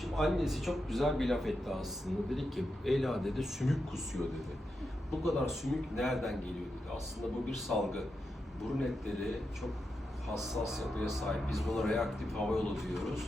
Şimdi annesi çok güzel bir laf etti aslında. Dedi ki Ela dedi sümük kusuyor dedi. Bu kadar sümük nereden geliyor dedi. Aslında bu bir salgı. Burun etleri çok hassas yapıya sahip. Biz buna reaktif hava yolu diyoruz.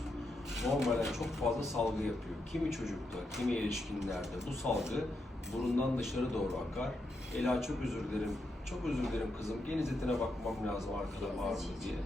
Normalde çok fazla salgı yapıyor. Kimi çocukta, kimi erişkinlerde bu salgı burundan dışarı doğru akar. Ela çok özür dilerim, çok özür dilerim kızım. Geniz etine bakmam lazım arkada var mı diye.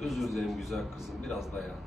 Özür dilerim güzel kızım, biraz dayan.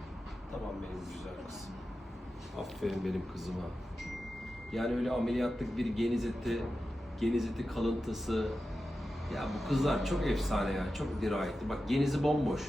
Tamam benim güzel. Aferin benim kızıma. Yani öyle ameliyatlık bir geniz eti, geniz eti kalıntısı. Ya bu kızlar çok efsane ya, çok dirayetli. Bak genizi bomboş.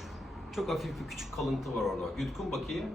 Çok hafif bir küçük kalıntı var orada. Bak, Yutkun bakayım.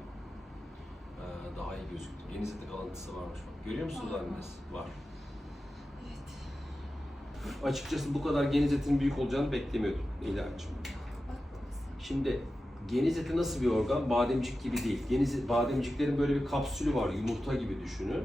Ee, daha iyi gözüktü. Geniz eti kalıntısı varmış bak. Görüyor musunuz anneniz? Var. Açıkçası bu kadar geniz etinin büyük olacağını beklemiyordum İlhan'cığım. Şimdi geniz eti nasıl bir organ? Bademcik gibi değil. Geniz, bademciklerin böyle bir kapsülü var, yumurta gibi düşünün.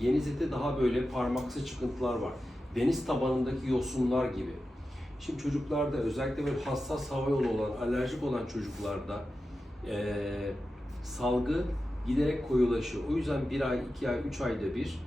Geniz eti daha böyle parmaksı çıkıntılar var. Deniz tabanındaki yosunlar gibi. Şimdi çocuklarda özellikle böyle hassas hava yolu olan, alerjik olan çocuklarda eee, salgı giderek koyulaşıyor. O yüzden bir ay, iki ay, üç ayda bir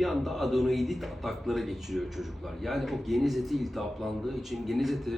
bir anda adenoidit ataklara geçiriyor çocuklar. Yani o geniz eti iltihaplandığı için geniz eti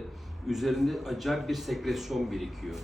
üzerinde acayip bir sekresyon birikiyor.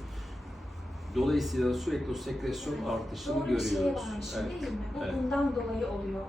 Dolayısıyla sürekli o sekresyon artışını Doğru bir şey görüyoruz. varmış Evet. değil mi? Bu Evet. bundan dolayı oluyor.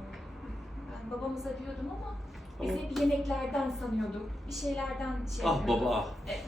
Ben babamıza diyordum ama biz hep yemeklerden sanıyorduk. Bir şeylerden şey Ah yapıyorduk. baba ah. Evet.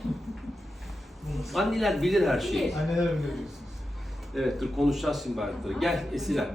Anneler bilir her şeyi. Bilir. Anneler mi diyorsunuz? Evet dur konuşacağız şimdi. Gel Esila.